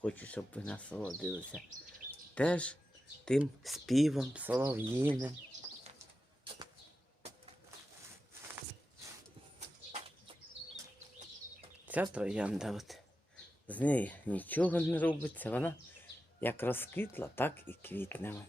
хочу, щоб ви насолодилися. Теж тим співом солов'їним. Ця троянда, от, з неї нічого не робиться. Вона як розквітла, так і квітне. вон.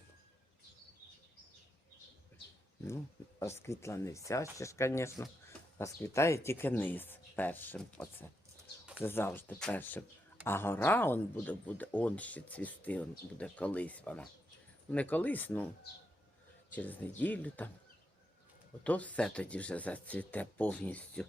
Ну, розквітла не вся ще ж, звісно. Розквітає тільки низ першим. Оце. Це завжди першим. А гора он буде, буде, он ще цвісти, он буде колись вона. Не колись, ну, через неділю там. Ото все тоді вже зацвіте повністю.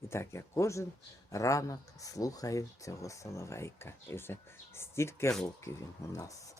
І так я кожен ранок слухаю цього соловейка. І вже стільки років він у нас.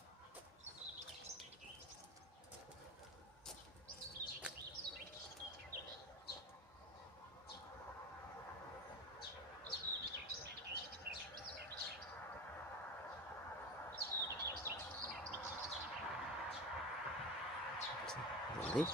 Велика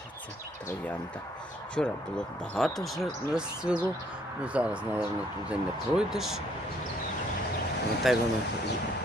троянда. Вчора було багато вже розцвіло, ну зараз, мабуть, туди не пройдеш. Ну, та воно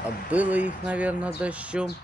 оббило їх, мабуть, дощом.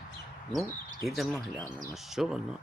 Ну, підемо глянемо, що воно